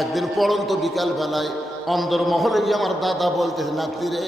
একদিন পড়ন্ত বিকাল বেলায় অন্দর মহলে গিয়ে আমার দাদা বলতেছে নাতি রে,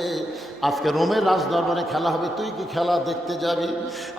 আজকে রোমের রাজ দরবারে খেলা হবে, তুই কি খেলা দেখতে যাবি?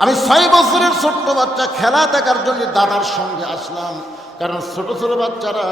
আমি ছয় বছরের ছোট্ট বাচ্চা খেলা দেখার জন্য দাদার সঙ্গে আসলাম, কারণ ছোট ছোট বাচ্চারা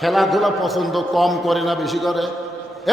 খেলাধুলা পছন্দ কম করে না বেশি করে।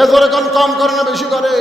এ ধরে কম কম করে না বেশি করে।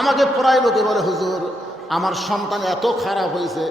আমাকে প্রায় লোকে বলে, হুজুর, আমার সন্তান এত খারাপ হয়েছে,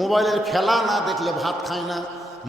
মোবাইলের খেলা না দেখলে ভাত খায় না,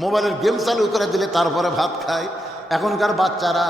মোবাইলের গেম চালু করে দিলে তারপরে ভাত খায়। এখনকার বাচ্চারা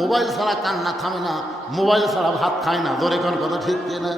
মোবাইল ছাড়া কান্না থামে না, মোবাইল ছাড়া ভাত খায় না। ধরে কোন কথা ঠিক না?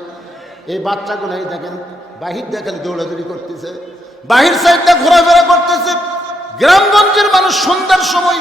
এই বাচ্চাগুলো, এই দেখেন, বাহির দেখেন দৌড়াদৌড়ি করতেছে। বাহির সাইডটা ঘোরাফেরা করতেছে। গ্রামগঞ্জের মানুষ সন্ধ্যার সময়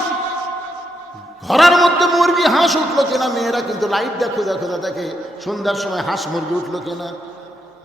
ঘরের মধ্যে মুরগি, হাঁস উঠল কিনা, মেয়েরা কিন্তু লাইট দেখ খোঁজা দেখে সন্ধ্যার সময় হাঁস মুরগি উঠল কিনা।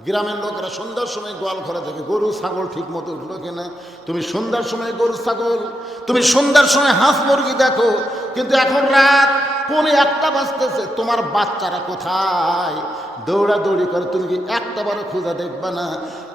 গ্রামের লোকেরা সন্ধ্যার সময় গোয়াল ঘরে দেখে গরু, ছাগল ঠিক মতো উঠল কিনা তুমি সন্ধ্যার সময় গরু, ছাগল, তুমি সন্ধ্যার সময় হাঁস, মুরগি দেখো, কিন্তু এখন রাত পৌনে একটা বাজতেছে, তোমার বাচ্চারা কোথায়? দৌড়াদৌড়ি করে, তুমি কি একটা বারো খোঁজা দেখবা না?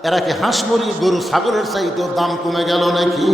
এরা কি হাঁস, মুরগি, গরু, ছাগলের চাইতেও দাম কমে গেল নাকি?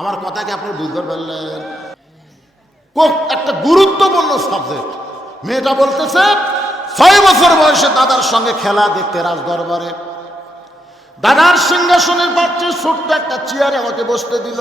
আমার কথা কি আপনি বুঝতে পারলেন? একটা গুরুত্বপূর্ণ সাবজেক্ট মেয়েটা বলতেছে ছয় বছর বয়সে দাদার সঙ্গে খেলা দেখতে রাজ দরবারে দাদার সিংহাসনের পাচ্ছে ছোট্ট একটা চেয়ারে আমাকে বসতে দিল।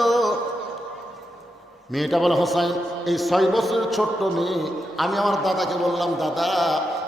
মেয়েটা বলে, হোসাইন, এই ছয় বছরের ছোট্ট মেয়ে, আমি আমার দাদাকে বললাম, দাদা,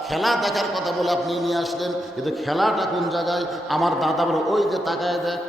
খেলা দেখার কথা বলে আপনি নিয়ে আসলেন, কিন্তু খেলাটা কোন জায়গায়? আমার দাদা বলে, ওই যে তাকায় দেখ।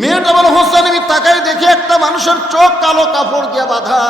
মেয়েটা বলে হোসেন আমি তাকাই দেখি একটা মানুষের চোখ কালো কাপড় দিয়ে বাঁধা।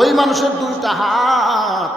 ওই মানুষের দুইটা হাত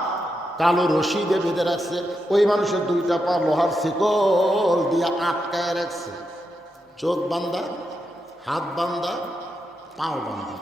কালো রশি দিয়ে বেঁধে রাখছে। ওই মানুষের দুইটা পা লোহার শিকল দিয়ে আটকায় রাখছে। চোখ বান্ধা হাত বান্ধা পাও বান্ধা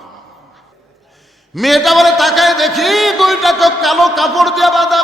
মেয়েটা বলে, তাকায় দেখি দুইটা চোখ কালো কাপড় দিয়ে বাঁধা।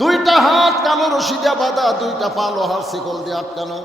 দুইটা হাত কালো রশি দিয়ে বাঁধা, দুইটা পা লোহার শিকল দিয়ে আটকানো।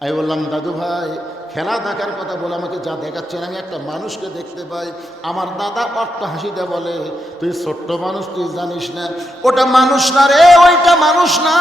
আমি বললাম, দাদু ভাই, খেলা দেখার কথা বলে আমাকে যা দেখাচ্ছেন, আমি একটা মানুষকে দেখতে পাই। আমার দাদা পাট্ট হাসিতে বলে, তুই ছোট্ট মানুষ, তুই জানিস না, ওটা মানুষ না রে, ওইটা মানুষ না।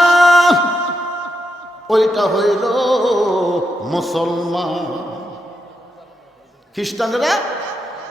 ওইটা হইল মুসলমান। খ্রিস্টানরা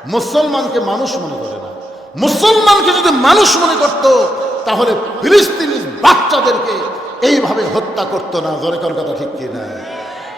মুসলমানকে মানুষ মনে করে না। মুসলমানকে যদি মানুষ মনে করত, তাহলে ফিলিস্তিনি বাচ্চাদেরকে এইভাবে হত্যা করতো না, জোরে কোন কথা ঠিক কিনা?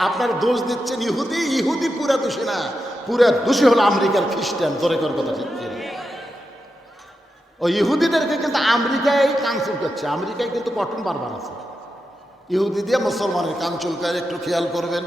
আপনার দোষ দিচ্ছেন ইহুদি ইহুদি পুরা দোষী না। পুরা দোষী হলো আমেরিকার খ্রিস্টান, জোরে কোন কথা ঠিক কিনা? ওই ইহুদিদেরকে কিন্তু আমেরিকায় কানসুল করছে। আমেরিকায় কিন্তু কটন বারবার আছে। ইহুদি দিয়ে মুসলমানের কান চুলকায় একটু খেয়াল করবেন।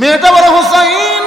মেয়েটা বড় হোসাইন,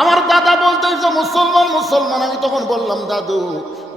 আমার দাদা বলতে মুসলমান মুসলমান। আমি তখন বললাম, দাদু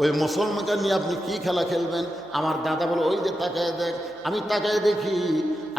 ওই মুসলমানকে নিয়ে আপনি কি খেলা খেলবেন? আমার দাদা বলে, ওই যে তাকায় দেখ, আমি তাকায় দেখি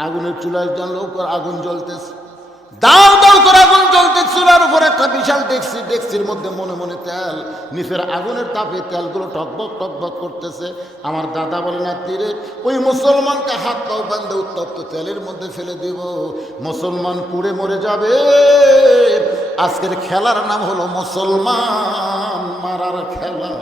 আগুনের চুলায় জানলো, উপর আগুন জ্বলতেছে। দাও দাও করে আগুন জ্বলতে চুলার উপর একটা বিশাল ডেকসি, ডেকসির মধ্যে মনে মনে তেল, নিচের আগুনের তাপে তেলগুলো টকবক টকবক করতেছে। আমার দাদা বলে না তীরে ওই মুসলমানকে হাত পাও বান্ধে উত্তপ্ত তেলের মধ্যে ফেলে দেব। মুসলমান পুড়ে মরে যাবে। আজকের খেলার নাম হলো মুসলমান মারার খেলা।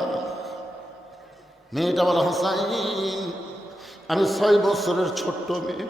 মেয়েটা বলে, হোসাইন, আমি ছয় বছরের ছোট্ট মেয়ে।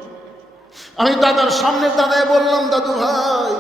আমি দাদার সামনে দাদায় বললাম, দাদু ভাই,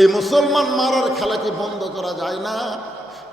এই মুসলমান মারার খেলা কি বন্ধ করা যায় না?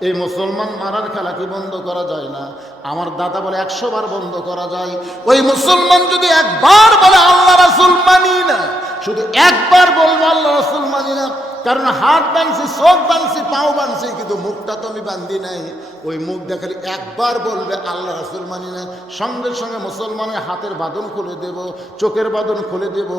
এই মুসলমান মারার খেলা কি বন্ধ করা যায় না? আমার দাদা বলে, একশো বার বন্ধ করা যায়। ওই মুসলমান যদি একবার বলে, আল্লাহ রাসুল মানি না। শুধু একবার বলব, আল্লাহ রাসুল মানি না। কারণ হাত বানছি চোখ বানছি পাও বানছি কিন্তু মুখটা তো আমি বান্ধি নাই। ওই মুখ দেখালে একবার বলবে, আল্লাহ রাসুল মানি না সঙ্গে সঙ্গে মুসলমানের হাতের বাদন খুলে দেব, চোখের বাদন খুলে দেব,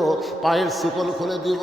পায়ের শিকল খুলে দেব।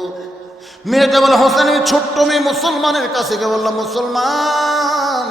মেয়েটা বলে, হোসেন ছোট্ট মেয়ে মুসলমানের কাছে গিয়ে বললাম, মুসলমান,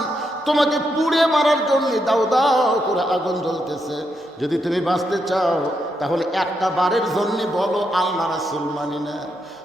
তোমাকে পুড়ে মারার জন্য দাও দাও করে আগুন জ্বলতেছে। যদি তুমি বাঁচতে চাও, তাহলে একটা বারের জন্য বলো, আল্লাহ রাসুল মানি না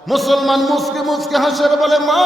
মুসলমান মুসকে মুসকে হাসের বলে, মা,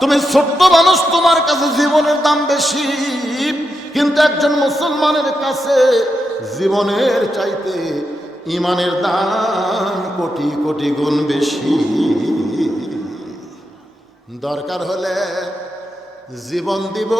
তুমি ছোট্ট মানুষ, তোমার কাছে জীবনের দাম বেশি। কিন্তু একজন মুসলমানের কাছে জীবনের চাইতে ইমানের দাম কোটি কোটি গুণ বেশি। দরকার হলে জীবন দিব।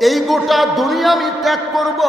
এই গোটা দুনিয়া আমি ত্যাগ করব।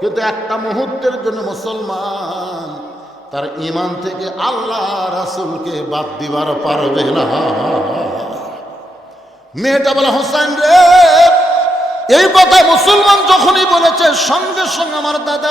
কিন্তু একটা মুহূর্তের জন্য মুসলমান তার ইমান থেকে আল্লাহ রাসুলকে বাদ দিবার পারবে না। মেয়েটা বলে হোসেন রে, এই কথা মুসলমান যখনই বলেছে, সঙ্গে সঙ্গে আমার দাদা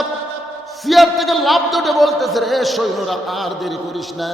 সিয়ার থেকে লাভ দুটে বলতেছে, রে, সৈন্যরা, আর দেরি করিস না।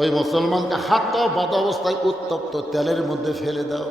ওই মুসলমানকে হাত বাদ অবস্থায় উত্তপ্ত তেলের মধ্যে ফেলে দাও।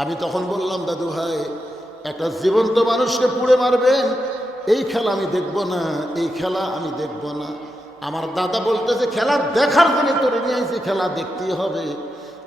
আমি তখন বললাম, দাদু ভাই, একটা জীবন্ত মানুষকে পুড়ে মারবেন, এই খেলা আমি দেখব না, এই খেলা আমি দেখব না। আমার দাদা বলতেছে, খেলা দেখার জন্য তোরে নিয়ে আইছি, খেলা দেখতেই হবে।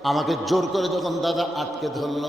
আমাকে জোর করে যখন দাদা আটকে ধরল,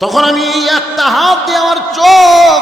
তখন আমি একটা হাত দিয়ে আমার চোখ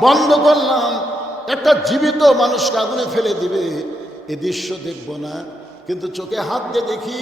বন্ধ করলাম। একটা জীবিত মানুষকে আগুনে ফেলে দিবে, এ দৃশ্য দেখব না। কিন্তু চোখে হাত দিয়ে দেখি,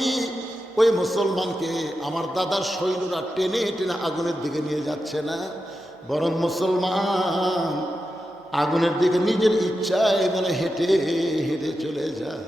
ওই মুসলমানকে আমার দাদার শৈলরা টেনে টেনে আগুনের দিকে নিয়ে যাচ্ছে না। বরং মুসলমান আগুনের দিকে নিজের ইচ্ছায় মানে হেঁটে হেঁটে চলে যায়।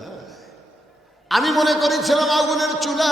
আমি মনে করেছিলাম আগুনের চুলা,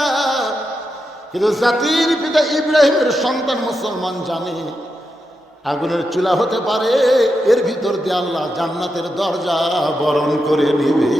কিন্তু জাতির পিতা ইব্রাহিমের সন্তান মুসলমান জানে, আগুনের চুলা হতে পারে, এর ভিতর দিয়ে আল্লাহ জান্নাতের দরজা বরণ করে নিবে।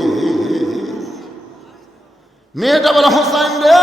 মেয়েটা বলে, হোসাইন রে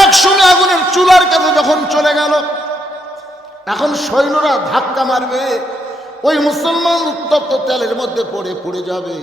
একসঙ্গে আগুনের চুলার কাছে যখন চলে গেল, এখন সৈন্যরা ধাক্কা মারবে ওই মুসলমান উত্তপ্ত তেলের মধ্যে পড়ে পড়ে যাবে।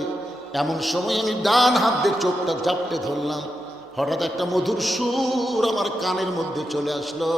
এমন সময় আমি ডান হাত দিয়ে চোখটা জাপটে ধরলাম। হঠাৎ একটা মধুর সুর আমার কানের মধ্যে চলে আসলো।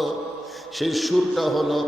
সেই সুরটা হলো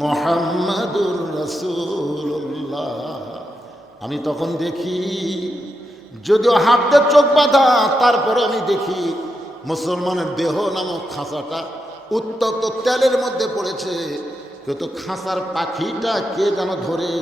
মুহাম্মাদুর আমি তখন দেখি, যদিও হাতের চোখ বাঁধা, তারপরে আমি দেখি মুসলমানের দেহ নামক খাঁচাটা উত্তপ্ত তেলের মধ্যে পড়েছে। কিন্তু খাঁচার পাখিটা কে যেন ধরে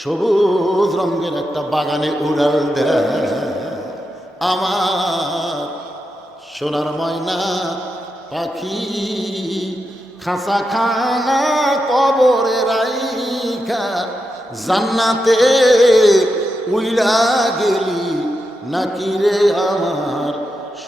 সবুজ রঙের একটা বাগানে উড়াল দেয়। আমার সোনার ময়না পাখি খাঁচা খানা কবরে রাইখা জান্নাতে উইরা গেলি নাকি রে আমার?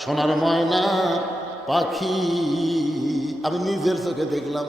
সোনার ময়না পাখি আমি নিজের চোখে দেখলাম।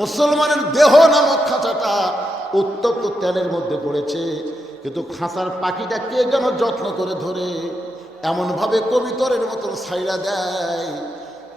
মুসলমানের দেহ নামক খাঁচাটা উত্তপ্ত তেলের মধ্যে পড়েছে, কিন্তু খাঁচার পাখিটা কে যেন যত্ন করে ধরে, এমনভাবে কবিতরের মতন ছাইড়া দেয়।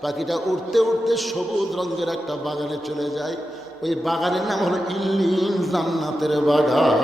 পাখিটা উঠতে উঠতে সবুজ রঙের একটা বাগানে চলে যায়। ওই বাগানের নাম হলো ইল্লিম জান্নাতের বাগান।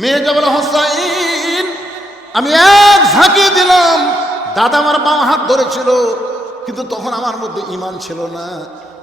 মেয়েটা বলে হোসাইন আমি এক ঝাঁকি দিলাম। দাদা আমার বাম হাত ধরেছিল, কিন্তু তখন আমার মধ্যে ইমান ছিল না।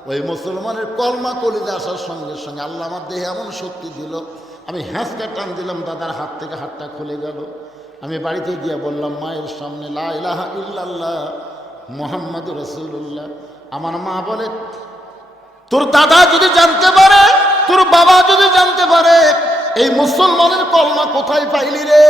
ওই মুসলমানের কলমা কলিতে আসার সঙ্গে সঙ্গে আল্লাহ আমার দেহে এমন শক্তি দিল। আমি হ্যাঁচকা টান দিলাম, দাদার হাত থেকে হাতটা খুলে গেল। আমি বাড়িতে গিয়ে বললাম, মায়ের সামনে লা ইলাহা ইল্লাল্লাহ মোহাম্মদ রসুল্লাহ আমার মা বলে, তোর দাদা যদি জানতে পারে, তোর বাবা যদি জানতে পারে, এই মুসলমানের কলমা কোথায় পাইলি রে?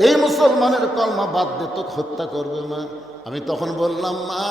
এই মুসলমানের কলমা বাদ দে তো হত্যা করবে মা। আমি তখন বললাম, মা,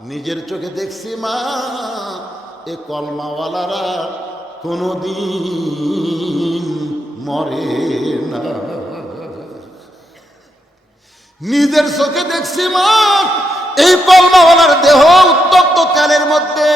নিজের চোখে দেখছি মা, এ কলমাওয়ালারা কোনোদিন মরে না। নিজের চোখে দেখছি মা, এই কলমাওয়ালার দেহ উত্তপ্ত তেলের মধ্যে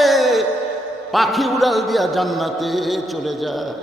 পাখি উড়াল দিয়া জান্নাতে চলে যায়।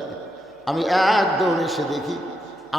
আমি এক এসে দেখি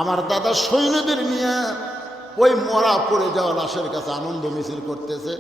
আমার দাদা সৈন্যদের নিয়ে ওই মরা পড়ে যাওয়া লাশের কাছে আনন্দ মিছিল করতেছে।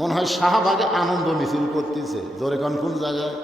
মনে হয় শাহবাগে আনন্দ মিছিল করতেছে। জোরে কোন কোন জায়গায়?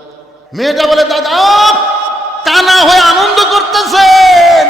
মেয়েটা বলে, দাদা, টানা হয়ে আনন্দ করতেছেন।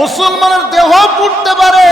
মুসলমানের দেহ পুড়তে পারে,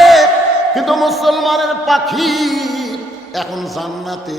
কিন্তু মুসলমানের পাখি এখন জান্নাতে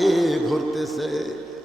ঘুরতেছে।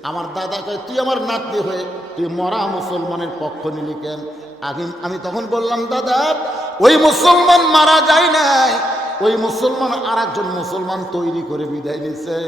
আমার দাদা কয়, তুই আমার নাতনি হয়ে, তুই মরা মুসলমানের পক্ষ নিলি কেন? আগে আমি তখন বললাম, দাদা, ওই মুসলমান মারা যায় নাই। ওই মুসলমান আর একজন মুসলমান তৈরি করে বিদায় নিছে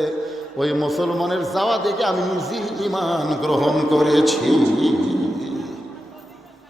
ওই মুসলমানের যাওয়া দেখে আমি নিজে ইমান গ্রহণ করেছি।